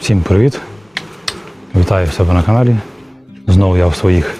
Всім привіт! Вітаю себе на каналі. Знову я в своїх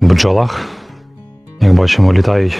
бджолах. Як бачимо, літають.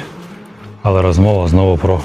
Але розмова знову про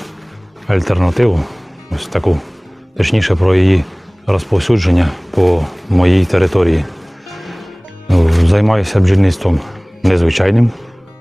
альтернативу. Ось таку. Точніше про її розповсюдження по моїй території. Ну, Займаюся бджільництвом незвичайним.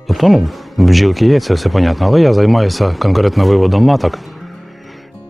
Тобто, ну, бджілки є, це все понятно, але я займаюся конкретно виводом маток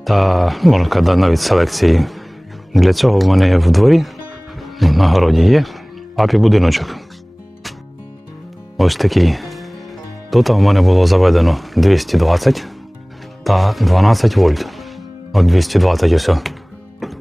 та, ну, можна сказати, навіть селекцією. Для цього в мене в дворі ну, на городі є апі-будиночок. Ось такий. Тут в мене було заведено 220 та 12 вольт. От 220 ось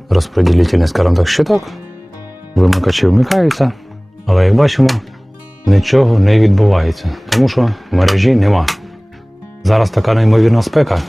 розподілительний, скажімо так, щиток. Вимикачі вмикаються, але як бачимо, нічого не відбувається, тому що мережі нема. Зараз така неймовірна спека.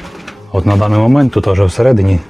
От на даний момент тут вже всередині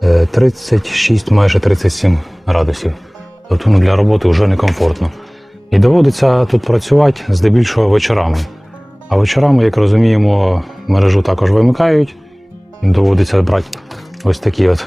36, майже 37 градусів. Тобто ну, для роботи вже некомфортно. І доводиться тут працювати здебільшого вечорами. А вечорами, як розуміємо, мережу також вимикають. Доводиться брати ось такий от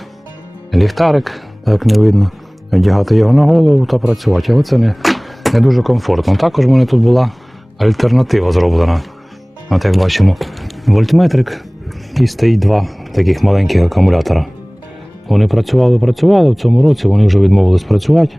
ліхтарик, так не видно, одягати його на голову та працювати. Але це не, не дуже комфортно. Також в мене тут була альтернатива зроблена. От як бачимо, вольтметрик і стоїть два таких маленьких акумулятора. Вони працювали, працювали, в цьому році вони вже відмовились працювати.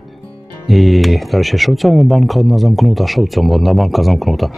І коротше, що в цьому банка одна замкнута, що в цьому одна банка замкнута.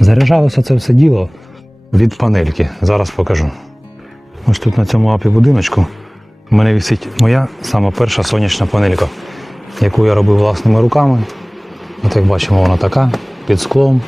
Заряджалося це все діло від панельки. Зараз покажу. Ось тут на цьому апі будиночку в мене висить моя сама перша сонячна панелька, яку я робив власними руками. От як бачимо, вона така, під склом.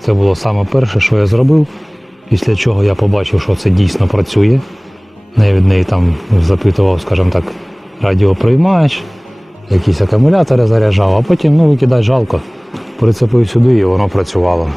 Це було саме перше, що я зробив. Після чого я побачив, що це дійсно працює. Я від неї там запитував, скажімо так, радіоприймач, якісь акумулятори заряджав, а потім ну, викидати жалко. Прицепив сюди і воно працювало.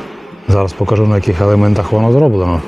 Зараз покажу, на яких елементах воно зроблено.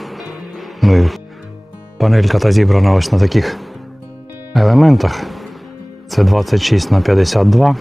Ну, і панелька та зібрана ось на таких елементах. Це 26 на 52.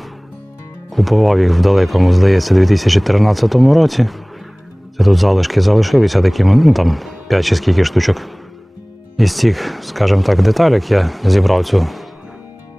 Купував їх в далекому, здається, 2013 році. Це тут залишки залишилися такими, ну там 5 чи скільки штучок. Із цих, скажімо так, деталек я зібрав цю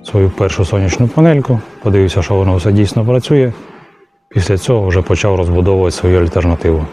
свою першу сонячну панельку, подивився, що воно все дійсно працює. Після цього вже почав розбудовувати свою альтернативу.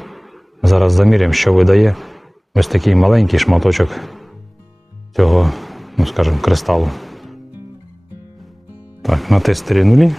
Зараз заміряємо, що видає ось такий маленький шматочок цього, ну скажімо, кристалу. Так, на тестері нулі.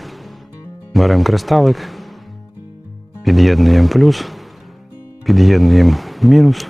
Беремо кристалик, під'єднуємо плюс, під'єднуємо мінус.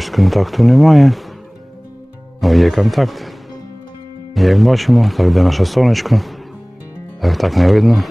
Щось контакту немає. О, є контакт. Як бачимо, так де наше сонечко. Так, так не видно.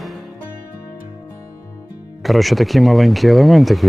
Коротше, такий маленький елементик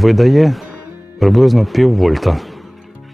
видає приблизно пів вольта.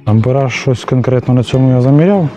Ампераж щось конкретно на цьому я заміряв.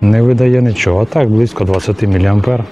Не видає нічого. А так близько 20 мА.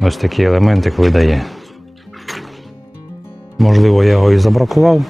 Ось такий елементик видає. Можливо, я його і забракував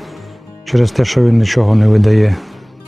через те, що він нічого не видає.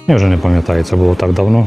Я вже не пам'ятаю, це було так давно,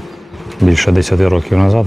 більше 10 років назад.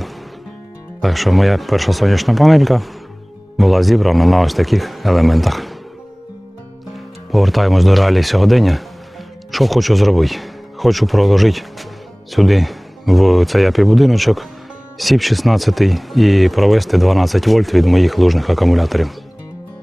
Так що моя перша сонячна панелька була зібрана на ось таких елементах. Повертаємось до реалій сьогодення. Що хочу зробити? Хочу проложити сюди в цей апі-будиночок сіп 16 і провести 12 вольт від моїх лужних акумуляторів.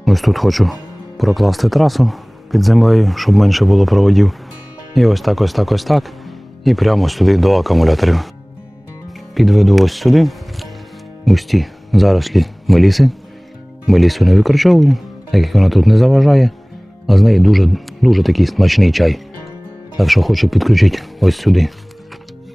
Ось тут хочу прокласти трасу під землею, щоб менше було проводів. І ось так, ось так, ось так. І прямо сюди до акумуляторів. Підведу ось сюди густі зарослі меліси. Мелісу не викорчовую, так як вона тут не заважає, а з неї дуже, дуже такий смачний чай. Так що хочу підключити ось сюди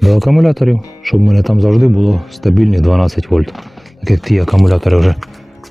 до акумуляторів, щоб в мене там завжди було стабільні 12 вольт. Так як ті акумулятори вже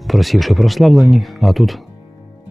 просівши прослаблені, а тут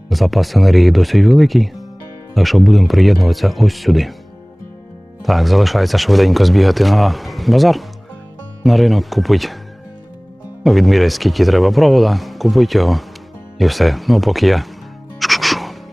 запас енергії досить великий. Так що будемо приєднуватися ось сюди. Так, залишається швиденько збігати на базар, на ринок, купити. Ну, відміряти, скільки треба провода, купити його і все. Ну, поки я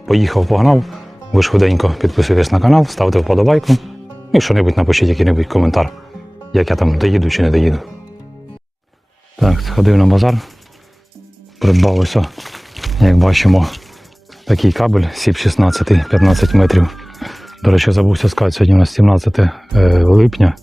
поїхав, погнав, ви швиденько підписуйтесь на канал, ставте вподобайку і що-небудь напишіть який-небудь коментар, як я там доїду чи не доїду. Так, сходив на базар, придбав ось, як бачимо, такий кабель сіп 16 15 метрів. До речі, забувся сказати, сьогодні у нас 17 е, липня.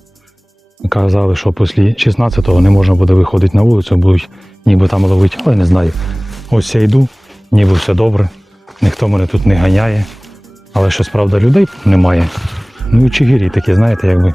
Казали, що після 16-го не можна буде виходити на вулицю, будуть ніби там ловити, але не знаю. Ось я йду, ніби все добре, ніхто мене тут не ганяє. Але щось, правда, людей немає. Ну і чигирі такі, знаєте, якби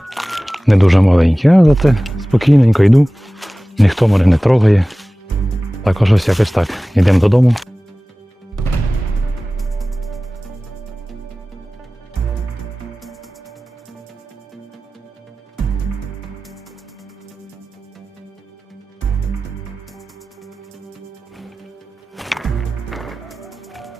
не дуже маленькі. А зате спокійненько йду, ніхто мене не трогає. Також ось якось так. Йдемо додому.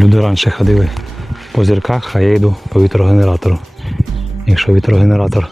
Люди раніше ходили по зірках, а я йду по вітрогенератору. Якщо вітрогенератор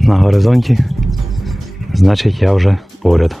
на горизонті, значить я вже поряд.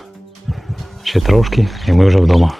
Ще трошки і ми вже вдома.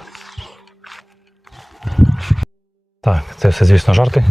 Так, це все, звісно, жарти.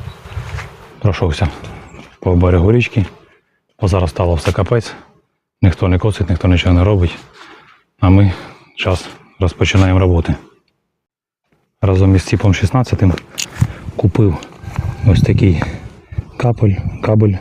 Пройшовся по берегу річки. Бо зараз стало все капець. Ніхто не косить, ніхто нічого не робить. А ми час розпочинаємо роботи разом із ціпом 16 купив ось такий капель, кабель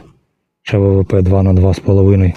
ЧВВП 2 на 2,5.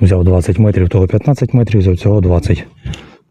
Взяв 20 метрів, того 15 метрів, взяв цього 20.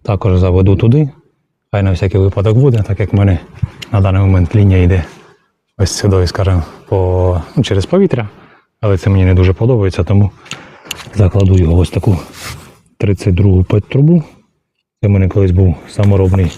Також заведу туди. Хай на всякий випадок буде, так як в мене на даний момент лінія йде ось сюди, скажімо, по, ну, через повітря. Але це мені не дуже подобається, тому закладу його ось таку 32 пет-трубу. Це в мене колись був саморобний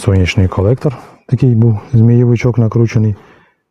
сонячний колектор. Такий був змієвичок накручений.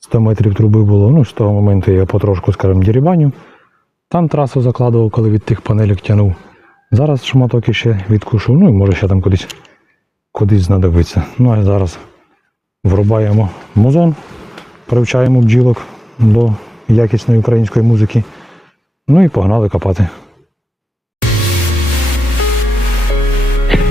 100 метрів труби було. Ну, з того моменту я потрошку, скажімо, дірібаню. Там трасу закладував, коли від тих панелек тягнув. Зараз шматок іще відкушу, ну і може ще там кудись, кудись знадобиться. Ну а зараз врубаємо музон, привчаємо бджілок до якісної української музики. Ну і погнали копати.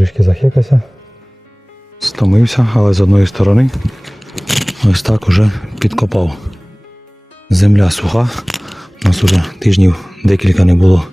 Трішки захекався. Стомився, але з одної сторони ось так уже підкопав. Земля суха. У нас уже тижнів декілька не було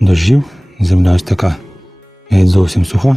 дощів. Земля ось така геть зовсім суха.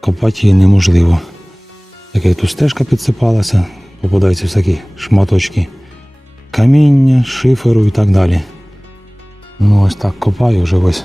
Копати її неможливо. Так як тут стежка підсипалася, попадаються всякі шматочки каміння, шиферу і так далі. Ну ось так копаю вже ось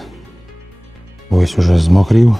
Ось уже змокрів,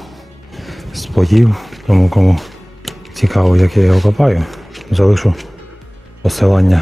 споїв. Тому кому цікаво, як я його копаю, залишу посилання,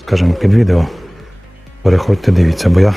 скажімо, під відео. Переходьте, дивіться, бо я,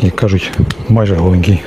як кажуть, майже голенький.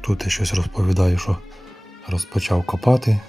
Тут я щось розповідаю, що розпочав копати,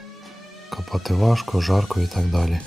копати важко, жарко і так далі.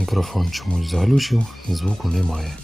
Мікрофон чомусь заглючив і звуку немає.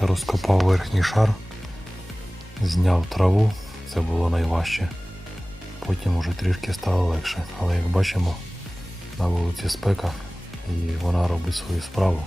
Розкопав верхній шар, зняв траву, це було найважче. Потім уже трішки стало легше, але як бачимо, на вулиці спека і вона робить свою справу.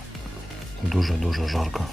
Дуже-дуже жарко.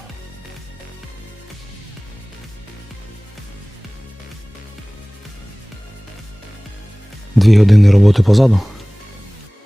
Дві години роботи позаду.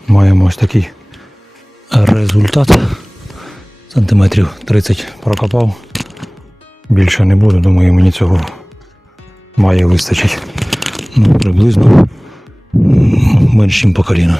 Маємо ось такий результат. Сантиметрів 30 прокопав. Більше не буду, думаю, мені цього має вистачить. Ну, приблизно менш ніж по коліна.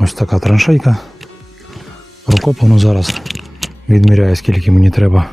Ось така траншейка. Прокопано зараз. Відміряю, скільки мені треба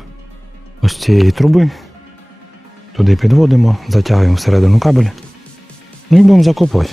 ось цієї труби. Туди підводимо, затягуємо всередину кабель. Ну і будемо закопувати.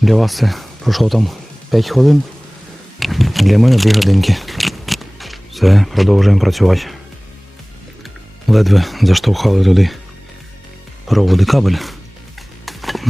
Для вас це пройшло там 5 хвилин. Для мене 2 годинки. Все, продовжуємо працювати. Ледве заштовхали туди проводи кабель.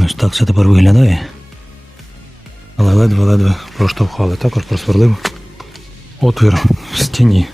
Ось так це тепер виглядає. Але ледве-ледве проштовхали. Також просверлив отвір в стіні.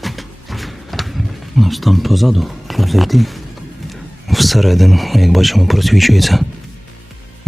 Ось там позаду, щоб зайти всередину, як бачимо, просвічується.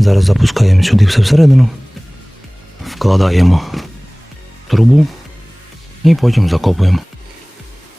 Зараз запускаємо сюди все всередину вкладаємо трубу і потім закопуємо.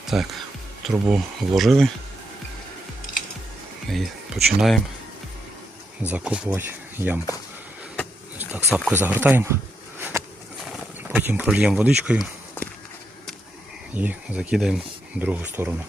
Так, трубу вложили і починаємо закопувати ямку. Ось так сапкою загортаємо, потім прольємо водичкою і закидаємо в другу сторону.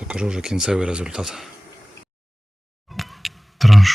Покажу вже кінцевий результат.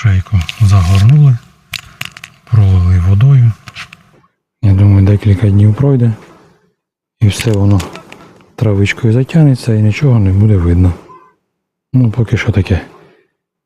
Траншейку загорнули, пролили водою. Я думаю, декілька днів пройде і все воно травичкою затягнеться і нічого не буде видно. Ну, поки що таке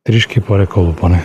трішки переколупане.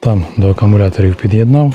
Там до акумуляторів під'єднав.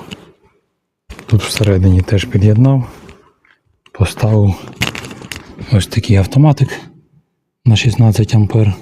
Тут всередині теж під'єднав. Поставив ось такий автоматик на 16 ампер.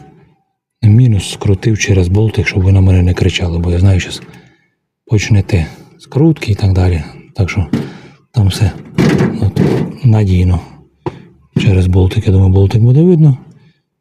Мінус скрутив через болтик, щоб ви на мене не кричали, бо я знаю, що почнете скрутки і так далі. Так що там все от, надійно. Через болтик, я думаю, болтик буде видно.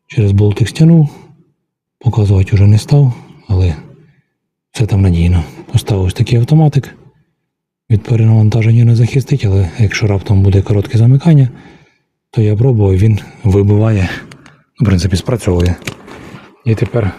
Через болтик стягнув. Показувати вже не став, але все там надійно. Поставив ось такий автоматик. Від перенавантаження не захистить, але якщо раптом буде коротке замикання, то я пробував, він вибиває, в принципі, спрацьовує. І тепер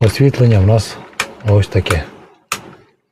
освітлення в нас ось таке.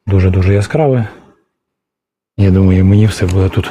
Дуже-дуже яскраве. Я думаю, мені все буде тут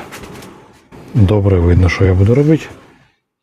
добре видно, що я буду робити.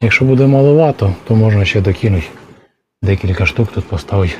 Якщо буде маловато, то можна ще докинути декілька штук тут поставити,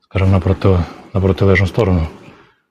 скажімо, на, проти, на протилежну сторону,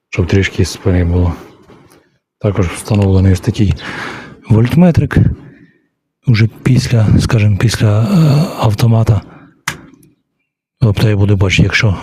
щоб трішки спини було. Також встановлений ось такий вольтметрик. Уже після, скажімо, після е, автомата. Тобто я буду бачити, якщо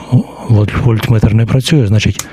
вольтметр не працює, значить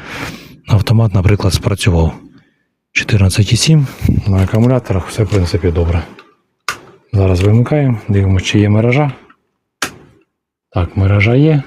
автомат, наприклад, спрацював. 14,7. На акумуляторах все, в принципі, добре. Зараз вимикаємо, дивимося, чи є мережа. Так, мережа є.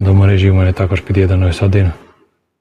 До мережі в мене також під'єднано ось 1,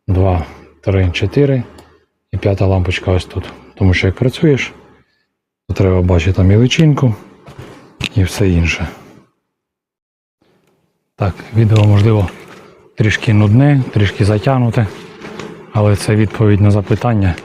2, 3, 4. І п'ята лампочка ось тут. Тому що як працюєш, то треба бачити там і личинку і все інше. Так, відео можливо трішки нудне, трішки затягнуте, але це відповідь на запитання,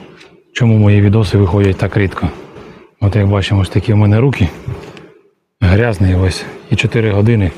чому мої відоси виходять так рідко. От як бачимо, ось такі в мене руки грязний ось. І 4 години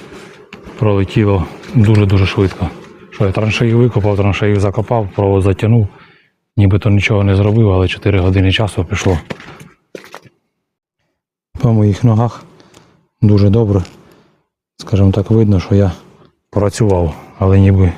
пролетіло дуже-дуже швидко. Що я траншею викопав, траншею закопав, провод затягнув. Нібито нічого не зробив, але 4 години часу пішло. По моїх ногах дуже добре. Скажімо так, видно, що я працював, але ніби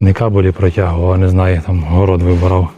не кабелі протягував, а не знаю, там город вибирав.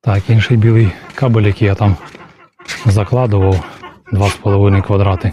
Так, інший білий кабель, який я там закладував 2,5 квадрати.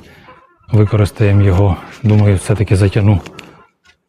Використаємо його, думаю, все-таки затягну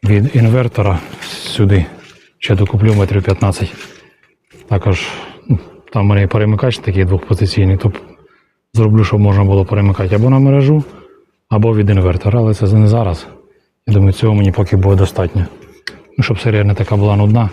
від інвертора сюди. Ще докуплю метрів 15. Також ну, там в мене перемикач такий двохпозиційний, то зроблю, щоб можна було перемикати або на мережу, або від інвертора, але це не зараз. Я думаю, цього мені поки буде достатньо. Ну, щоб серія не така була нудна.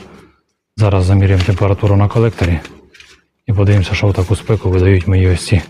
Зараз заміряємо температуру на колекторі і подивимося, що в таку спеку видають мої ось ці,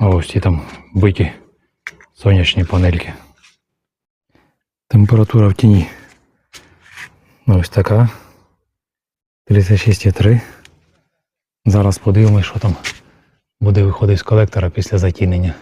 ось ці там биті сонячні панельки. Температура в тіні. Ось така. 36,3. Зараз подивимось, що там буде виходити з колектора після затінення.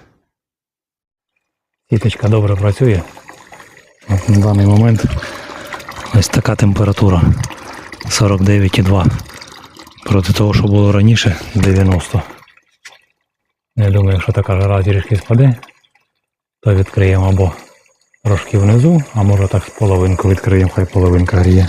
Сіточка добре працює. От на даний момент ось така температура 49,2. Проти того, що було раніше 90. Я думаю, якщо така жара трішки спаде, то відкриємо або трошки внизу, а може так половинку відкриємо, хай половинка гріє.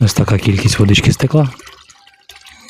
Ось така кількість водички стекла.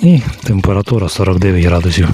І температура 49 градусів.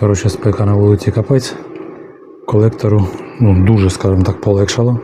Коротше, спека на вулиці капець. Колектору ну, дуже, скажімо так, полегшало.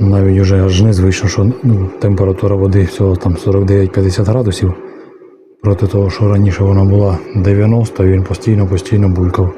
Навіть вже аж незвично, що ну, температура води всього там 49-50 градусів. Проти того, що раніше вона була 90, він постійно-постійно булькав.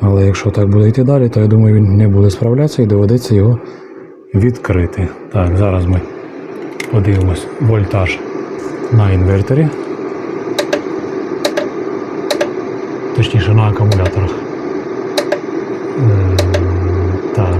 Але якщо так буде йти далі, то я думаю, він не буде справлятися і доведеться його відкрити. Так, зараз ми подивимось вольтаж на інверторі. Точніше на акумуляторах. Ем, Так.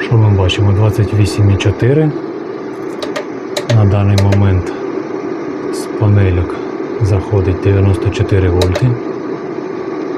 Що ми бачимо? 28,4 на даний момент. З панельок заходить 94 вольти,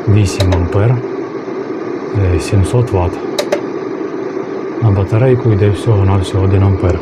8 ампер, е, 700 Вт. На батарейку йде всього на всього 1 ампер.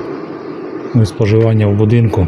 Ну і споживання в будинку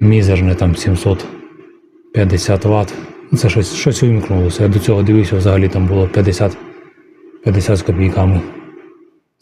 мізерне там 750 Вт. Це щось, щось вимкнулося. Я до цього дивився, взагалі там було 50, 50 з копійками.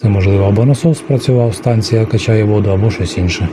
Це можливо або насос працював, станція качає воду, або щось інше.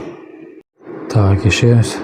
Так, і ще ось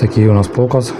такий у нас показ.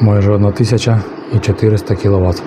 Майже 1400 кВт.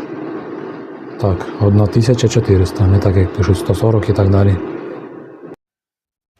Так, 1400, не так як пишуть 140 і так далі.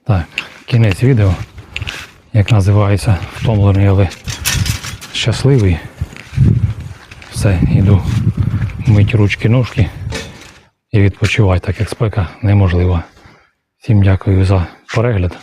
Так, кінець відео. Як називається, втомлений, але щасливий. Все, іду мить ручки ножки і відпочивай, так як спека неможлива. Всім дякую за перегляд,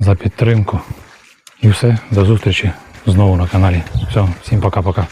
за підтримку. І все, до зустрічі знову на каналі. Все, всім пока-пока.